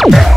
you